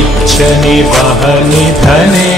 निच्छनि वहनि धने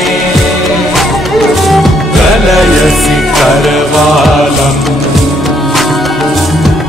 कलयसि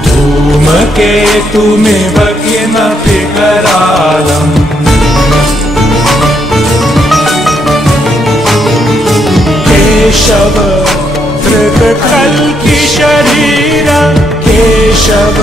धूमकेतुमिव किमपि करालम् केशव केशव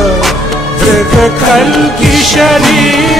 शरीर